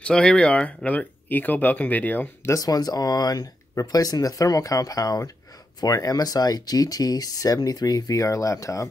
So here we are, another Eco Belkin video. This one's on replacing the thermal compound for an MSI GT73 VR laptop.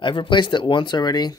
I've replaced it once already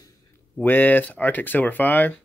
with Arctic Silver 5.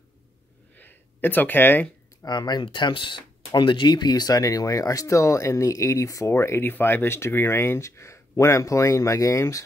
It's okay. Um, my temps on the GPU side anyway are still in the 84, 85-ish degree range when I'm playing my games.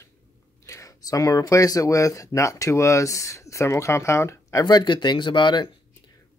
So I'm going to replace it with Noctua's thermal compound. I've read good things about it.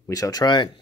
We shall try it.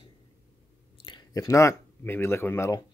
If not, maybe liquid metal.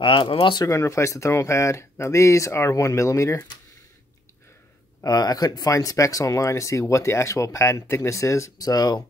Uh, I'm also going to replace the thermal pad. Now these are one millimeter. Uh, I couldn't find specs online to see what the actual pad thickness is, so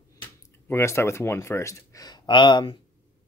we're going to start with one first. Um,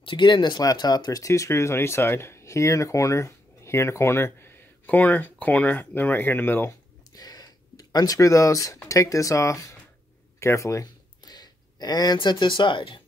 to get in this laptop, there's two screws on each side. Here in the corner, here in the corner, corner, corner, then right here in the middle. Unscrew those, take this off carefully, and set this aside.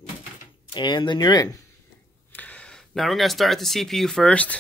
And then you're in. Now we're going to start the CPU first.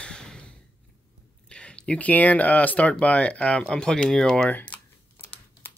You can uh, start by um, unplugging your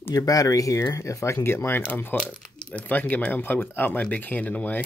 your battery here. If I can get mine unplugged, if I can get my unplugged without my big hand in the way,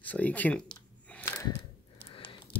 so you can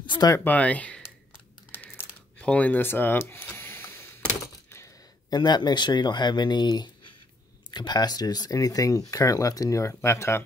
start by pulling this up, and that makes sure you don't have any capacitors, anything current left in your laptop.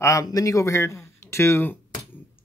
Um, then you go over here to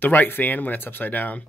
the right fan when it's upside down.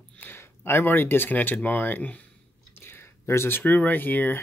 I've already disconnected mine. There's a screw right here,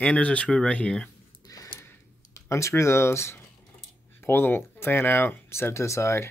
and there's a screw right here. Unscrew those, pull the fan out, set it to the side,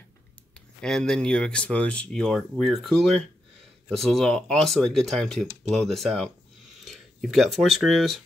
and then you expose your rear cooler. This is also a good time to blow this out. You've got four screws.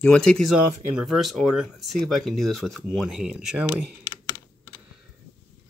You want to take these off in reverse order. Let's see if I can do this with one hand, shall we?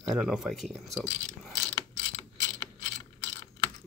I don't know if I can. So,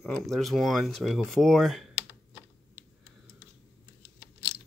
oh, there's one. So we go four,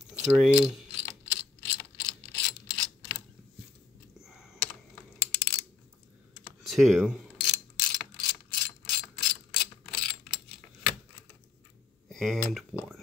three, two, and one.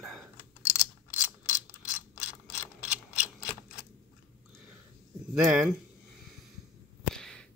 Then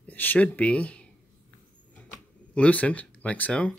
it should be loosened, like so.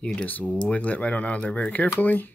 You just wiggle it right on out of there very carefully.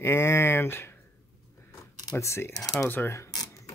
And let's see, how's our,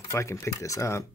if I can pick this up,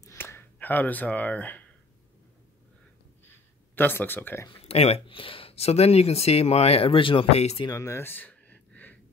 how does our, dust looks okay. Anyway, so then you can see my original pasting on this.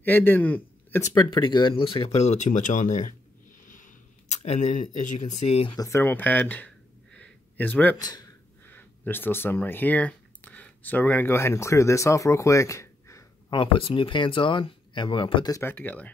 It didn't, it spread pretty good. Looks like I put a little too much on there. And then as you can see, the thermal pad is ripped. There's still some right here. So we're to go ahead and clear this off real quick. I'm to put some new pans on and we're to put this back together.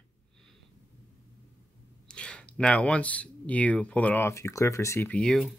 Now once you pull it off, you clear for CPU.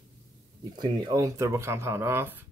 You clean the old thermal compound off.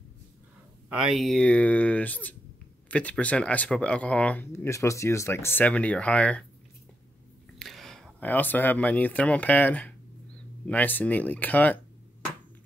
I used 50% isopropyl alcohol. You're supposed to use like 70 or higher. I also have my new thermal pad, nice and neatly cut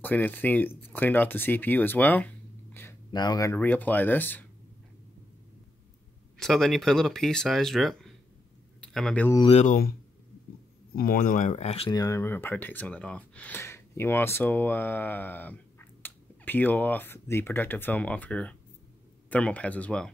cleaned, cleaned off the CPU as well. Now I'm going to reapply this. So then you put a little pea-sized drip. That might be a little more than I actually need. I'm going to probably take some of that off. You also uh, peel off the protective film off your thermal pads as well.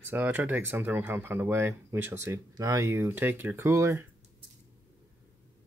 So I tried to take some thermal compound away. We shall see. Now you take your cooler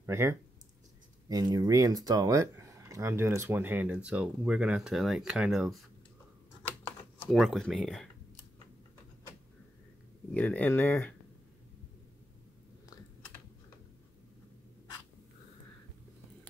right here and you reinstall it. I'm doing this one-handed, so we're gonna have to like kind of work with me here. Get it in there.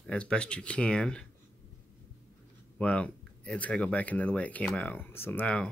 As best you can. Well, it's gotta go back into the way it came out. So now,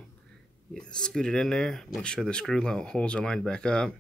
you scoot it in there, make sure the screw holes are lined back up.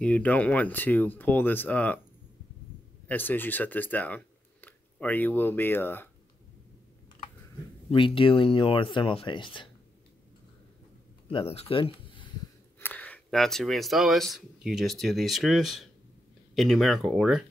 You don't want to pull this up as soon as you set this down or you will be uh, redoing your thermal paste. That looks good. Now to reinstall this, you just do these screws in numerical order.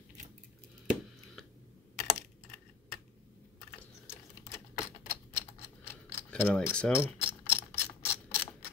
Kind of like so.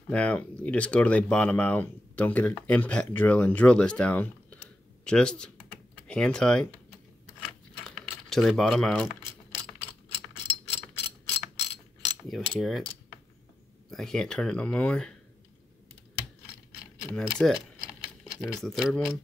Now, you just go to the bottom out, don't get an impact drill and drill this down. Just hand tight till they bottom out. You'll hear it. I can't turn it no more. And that's it. There's the third one.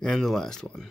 And the last one.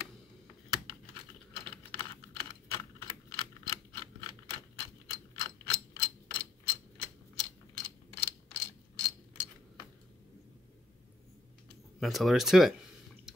That's all there is to it.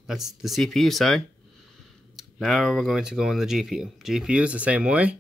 That's the CPU side. Now we're going to go on the GPU. GPU is the same way.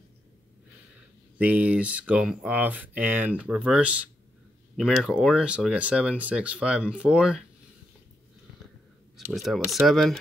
These go off and reverse numerical order. So we got 7, 6, 5, and 4. So we start with 7.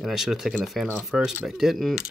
And I should have taken the fan off first, but I didn't.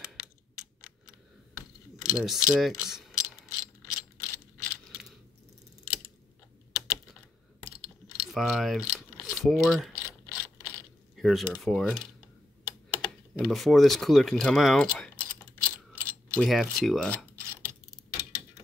There's 6. Five, four. Here's our fourth. And before this cooler can come out, we have to uh,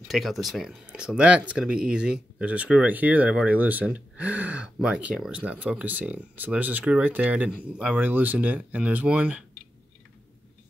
take out this fan. So that's going to be easy. There's a screw right here that I've already loosened. My camera's not focusing. So there's a screw right there. I didn't. I already loosened it. And there's one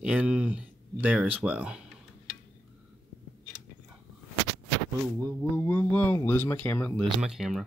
in there as well. Whoa, whoa, whoa, whoa, whoa. Losing my camera. Losing my camera.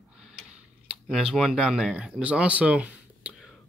And there's one down there. And there's also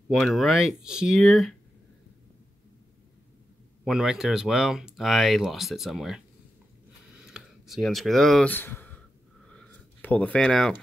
one right here one right there as well. I lost it somewhere. So you unscrew those, pull the fan out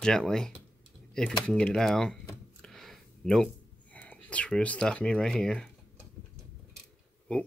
gently, if you can get it out. Nope. Screws stuff me right here. Oh,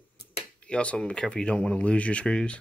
you also be careful you don't want to lose your screws.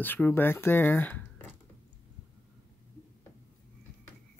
The screw back there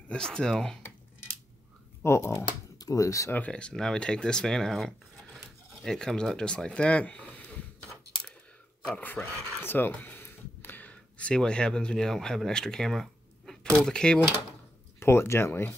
is still Oh, oh, loose. Okay, so now we take this fan out. It comes out just like that. Oh, crap. So, see what happens when you don't have an extra camera. Pull the cable, pull it gently.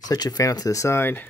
Set your fan out to the side.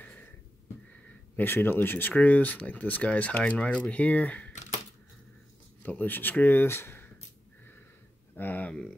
Make sure you don't lose your screws. Like this guy's hiding right over here. Don't lose your screws. Um,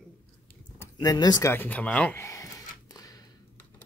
then this guy can come out.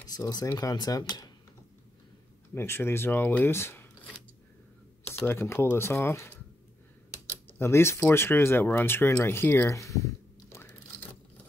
So same concept. Make sure these are all loose so I can pull this off. Now these four screws that we're unscrewing right here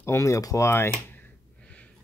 only apply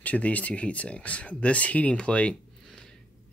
to these two heat sinks. This heating plate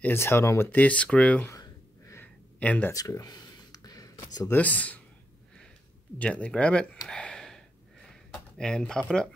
is held on with this screw and that screw. So this, gently grab it and pop it up.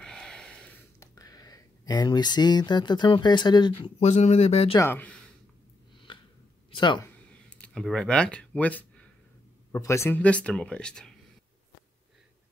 And we see that the thermal paste I did wasn't really a bad job. So, I'll be right back with replacing this thermal paste.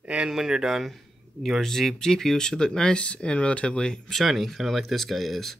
And when you're done, your Z GPU should look nice and relatively shiny, kind of like this guy is.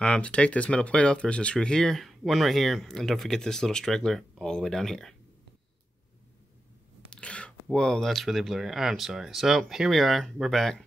Um, to take this metal plate off, there's a screw here, one right here, and don't forget this little straggler all the way down here. Whoa, that's really blurry. I'm sorry. So, here we are. We're back.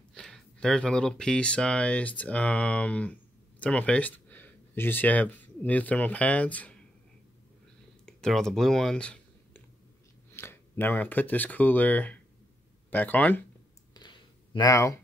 There's my little pea-sized um, thermal paste. As you see, I have new thermal pads. They're all the blue ones. Now we're going to put this cooler back on. Now,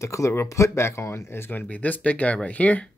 the cooler we'll put back on is going to be this big guy right here.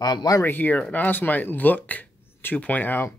Um, right here, and I also might look to point out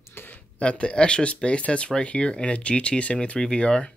that the extra space that's right here in a GT73VR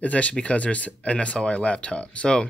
is actually because there's an SLI laptop. So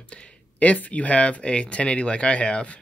if you have a 1080 like I have,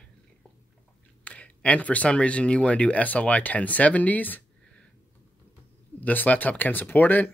and for some reason you want to do SLI 1070s, this laptop can support it.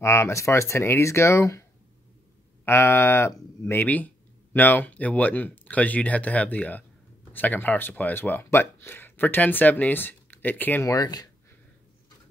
Um, as far as 1080s go, uh, maybe. No, it wouldn't, because you'd have to have the uh, second power supply as well. But for 1070s, it can work.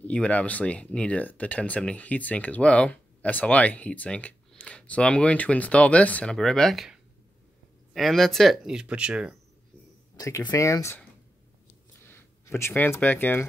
You would obviously need a, the 1070 heatsink as well. SLI heatsink. So I'm going to install this and I'll be right back. And that's it. You just put your, take your fans, put your fans back in.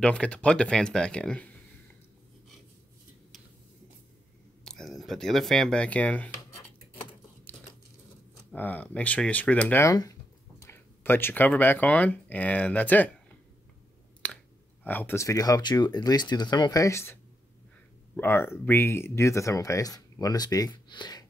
Don't forget to plug the fans back in. And then put the other fan back in. Uh, make sure you screw them down. Put your cover back on, and that's it. I hope this video helped you at least do the thermal paste, or redo the thermal paste, learn to speak.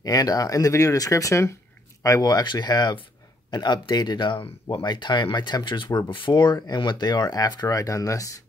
And uh, in the video description, I will actually have an updated um, what my time my temperatures were before and what they are after I done this.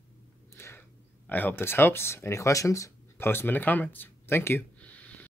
I hope this helps. Any questions? Post them in the comments. Thank you.